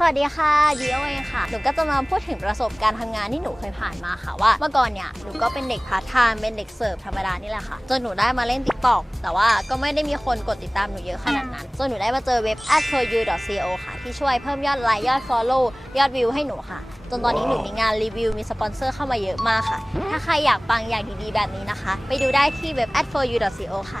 สวัสดีค่ะยูโอเองค่ะ หนูก็จะมาพูดถึงประสบการณ์ทำงานที่หนูเคยผ่านมาค่ะว่า เมื่อก่อนเนี่ย หนูก็เป็นเด็กพาร์ทไทม์ เป็นเด็กเสิร์ฟธรรมดานี่แหละค่ะ จนหนูได้มาเล่น TikTok แต่ว่าก็ไม่ได้มีคนกดติดตามหนูเยอะขนาดนั้น จนหนูได้มาเจอเว็บ a d for you co ค่ะ ที่ช่วยเพิ่มยอดไลค์ ยอด follow ยอดวิวให้หนูค่ะ จนตอนนี้หนูมีงานรีวิว มีสปอนเซอร์เข้ามาเยอะมากค่ะ ถ้าใครอยากฟังอยางดีๆแบบนี้นะคะ ไปดูได้ที่เว็บ a d for you co ค่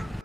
ะ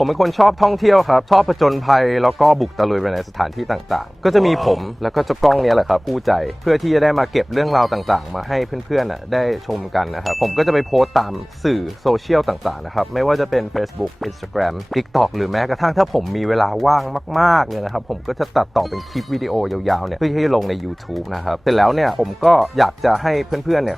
ผมเป็นคนชอบท่องเที่ยวครับ ชอบผจญภัยแล้วก็บุกตะลุยไปในสถานที่ต่างๆ ก็จะมีผมแล้วก็เจ้ากล้องเนี้ยแหละครับคู่ใจเพื่อที่จะได้มาเก็บเรื่องราวต่างๆ มาให้เพื่อนๆน่ะได้ชมกันนะครับ ผมก็จะไปโพสต์ตามสื่อโซเชียลต่างๆนะครับ ไม่ว่าจะเป็น Facebook Instagram TikTok หรือแม้กระทั่งถ้าผมมีเวลาว่างมากๆเนี่ยนะครับ ผมก็จะตัดต่อเป็นคลิปวิดีโอยาวๆเนี่ยเพื่อที่จะลงใน YouTube นะครับเสร็จแล้วเนี่ยผมก็อยากจะให้เพื่อนๆเนี่ย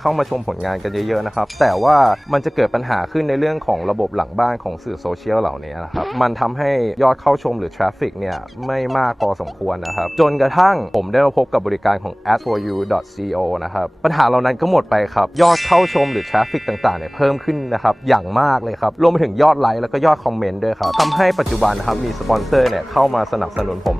เข้ามาชมผลงานกันเยอะๆนะครับแต่ว่ามันจะเกิดปัญหาขึ้นในเรื่องของระบบหลังบ้านของสื่อโซเชียลเหล่านี้นะครับมันทำให้ยอดเข้าชมหรือทราฟฟิกเนี่ยไม่มากพอสมควรนะครับ จนกระทั่งผมได้มาพบกับบริการของ ad4u.co นะครับ ปัญหาเหล่านั้นก็หมดไปครับ ยอดเข้าชมหรือทราฟฟิกต่างๆเนี่ยเพิ่มขึ้นนะครับ อย่างมากเลยครับ รวมไปถึงยอดไลค์แล้วก็ยอดคอมเมนต์ด้วยครับทำให้ปัจจุบันนะครับมีสปอนเซอร์เนี่ยเข้ามาสนับสนุนผม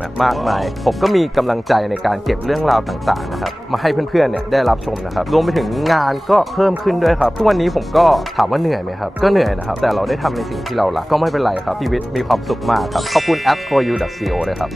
มากมาย ผมก็มีกำลังใจในการเก็บเรื่องราวต่างๆนะครับมาให้เพื่อนๆเนี่ยได้รับชมนะครับ รวมไปถึงงานก็เพิ่มขึ้นด้วยครับทุกวันนี้ผมก็ถามว่าเหนื่อยไหมครับก็เหนื่อยนะครับแต่เราได้ทำในสิ่งที่เรารักก็ไม่เป็นไรครับชีวิตมีความสุขมากครับ ขอบคุณ a p for you co ด้วยครับ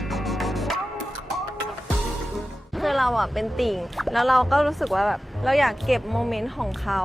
เราอะเป็นติ่ง แล้วเราก็รู้สึกว่าแบบเราอยากเก็บโมเมนต์ของเขา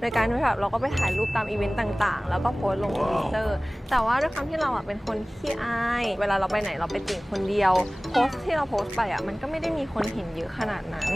โดยการที่แบบเราก็ไปถ่ายรูปตามอีเวนต์ต่างๆ แล้วก็โพสต์ลงทวิตเตอร์แต่ว่าด้วยความที่เราอะเป็นคนขี้อาย เวลาเราไปไหนเราไปติ่งคนเดียว โพสต์ที่เราโพสต์ไปอะมันก็ไม่ได้มีคนเห็นเยอะขนาดนั้น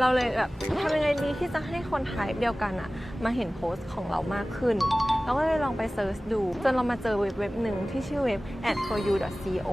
เราเลยแบบทำยังไงดีที่จะให้คนไทป์เดียวกันอะมาเห็นโพสต์ของเรามากขึ้นเราก็เลยลองไปเซิร์ชดู จนเรามาเจอเว็บเว็บหนึ่งที่ชื่อเว็บ ad4u.co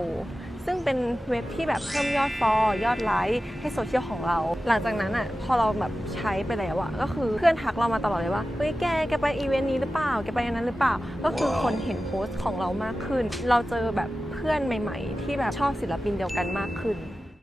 ซึ่งเป็นเว็บที่แบบเพิ่มยอดฟอลยอดไลค์ให้โซเชียลของเรา หลังจากนั้นอะพอเราแบบใช้ไปแล้วอะก็คือเพื่อนทักเรามาตลอดเลยว่าเฮ้ยแกแกไปอีเวนต์นี้หรือเปล่าแกไปอันนั้นหรือเปล่า ก็คือคนเห็นโพสต์ของเรามากขึ้น เราเจอแบบเพื่อนใหม่ ๆ ที่แบบชอบศิลปินเดียวกันมากขึ้น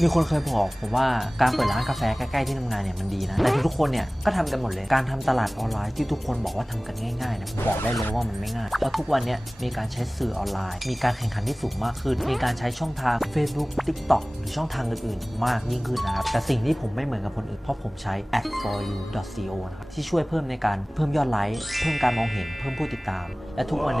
มีคนเคยบอกผมว่าการเปิดร้านกาแฟใกล้ๆที่ทำงานเนี่ยมันดีนะ แต่ทุกคนเนี่ยก็ทำกันหมดเลย การทำตลาดออนไลน์ที่ทุกคนบอกว่าทำกันง่ายๆเนี่ยผมบอกได้เลยว่ามันไม่ง่าย เพราะทุกวันเนี่ยมีการใช้สื่อออนไลน์ มีการแข่งขันที่สูงมากขึ้น มีการใช้ช่องทาง Facebook TikTok หรือช่องทางอื่นๆ มากยิ่งขึ้นนะครับ แต่สิ่งที่ผมไม่เหมือนกับคนอื่น เพราะผมใช้ ad4u.co นะครับ ที่ช่วยเพิ่มในการเพิ่มยอดไลค์ เพิ่มการมองเห็น เพิ่มผู้ติดตาม และทุกวันเ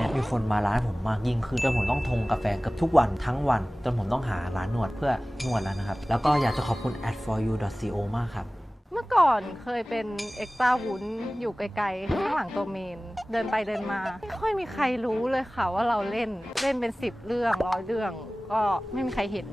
นี่ยมีคนมาร้านผมมากยิ่งขึ้นจนผมต้องทงกาแฟเกือบทุกวันทั้งวันจนผมต้องหาร้านนวดเพื่อนวดแล้วนะครับ แล้วก็อยากจะขอบคุณ ad4u.co มากครับ เมื่อก่อนเคยเป็นเอ็กตาวุ้นอยู่ไกลๆข้างหลังตัวเมน เดินไปเดินมาไม่ค่อยมีใครรู้เลยค่ะว่าเราเล่นเล่นเป็นสิบเรื่องร้อยเรื่อง ก็ไม่มีใครเห็น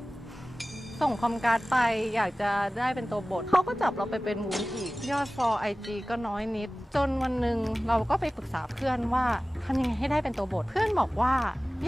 ส่งคอมการ์ดไปอยากจะได้เป็นตัวบทเขาก็จับเราไปเป็นวุ้นอีก ยอดฟอร์ไอจีก็น้อยนิด จนวันหนึ่งเราก็ไปปรึกษาเพื่อนว่าทำยังไงให้ได้เป็นตัวบท เพื่อนบอกว่า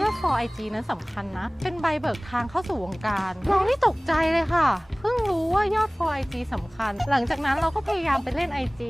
ยอดฟอร์ไอจีนั้นสำคัญนะ เป็นใบเบิกทางเข้าสู่วงการเรานี่ตกใจเลยค่ะ เพิ่งรู้ว่ายอดฟอร์ไอจีสำคัญ หลังจากนั้นเราก็พยายามไปเล่น IG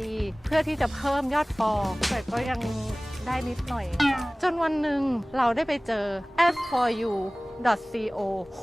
เพื่อที่จะเพิ่มยอดฟอลแต่ก็ยังได้นิดหน่อย จนวันหนึ่งเราได้ไปเจอ as for you co โห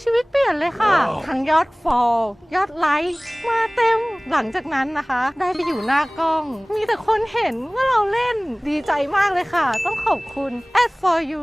ชีวิตเปลี่ยนเลยค่ะ ทั้งยอดฟอลยอดไลค์มาเต็มหลังจากนั้นนะคะ ได้ไปอยู่หน้ากล้อง มีแต่คนเห็นว่าเราเล่น ดีใจมากเลยค่ะ ต้องขอบคุณ as for you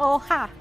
co ค่ะ